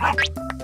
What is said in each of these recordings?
Ha!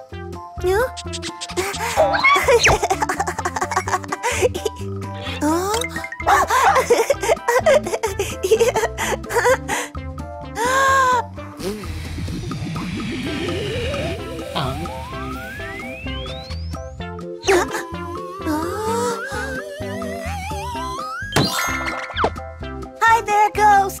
There, ghost.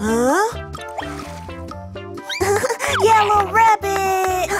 Huh? Yellow rabbit.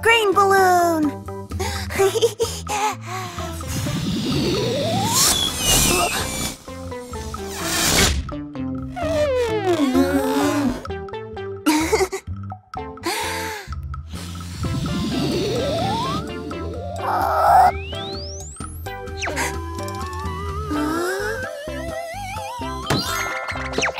Green balloon.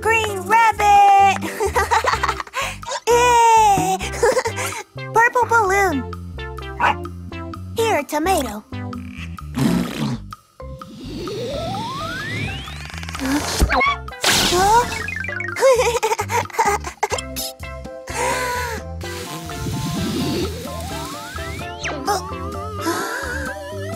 Green rabbit! Purple balloon. Here, tomato.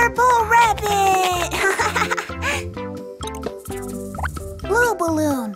Purple rabbit! Blue balloon.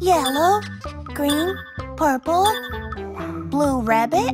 Yellow, green, purple, blue rabbit.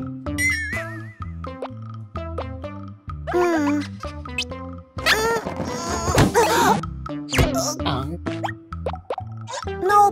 Hmm.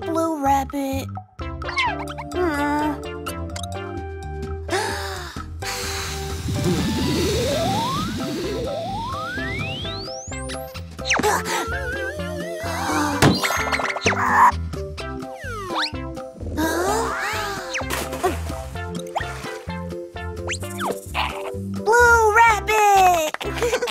Blue rabbit. Hmm.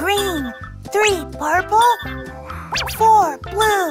Green, three purple, four blue,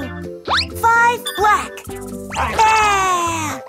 five black. Bam!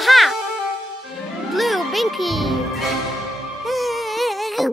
Aha! Blue Binky. Oh.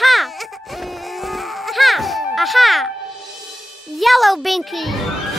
ha! Ha! Aha! Yellow Binky.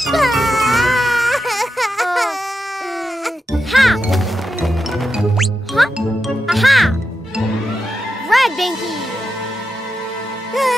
Ha! Huh? Aha! Red Binky. Ah!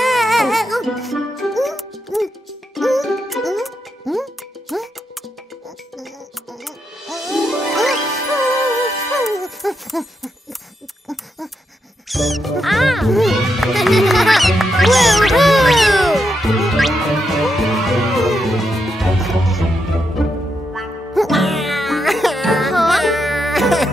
Ha!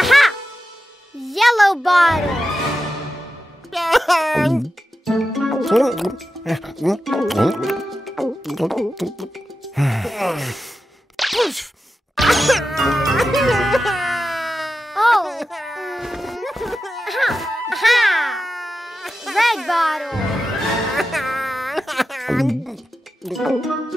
Aha! Yellow bottle. Oh. Aha! Aha! Red bottle.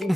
Uh,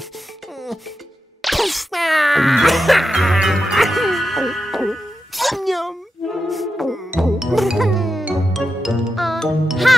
ha!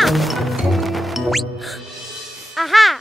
Aha!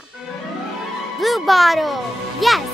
Blue bottle. Yes.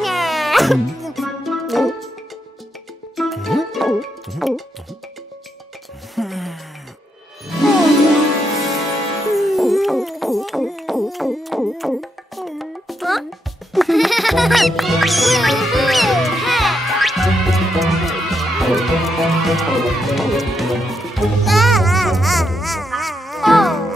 Huh? Mm-hmm. Mm-hmm. Mm-hmm.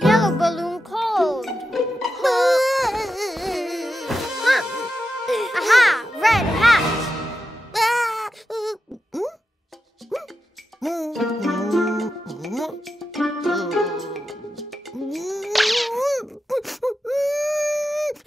Yellow balloon cold.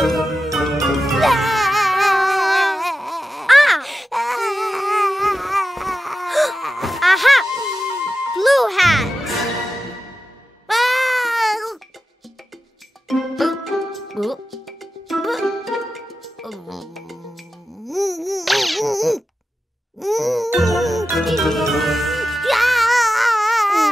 Ah!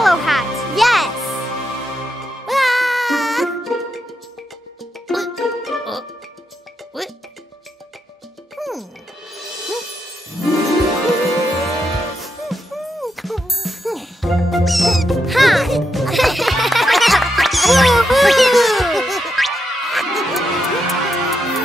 Yellow hat. Yes.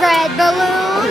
Red balloon.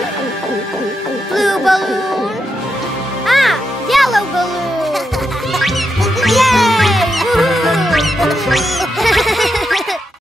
Blue balloon. Ah, yellow balloon.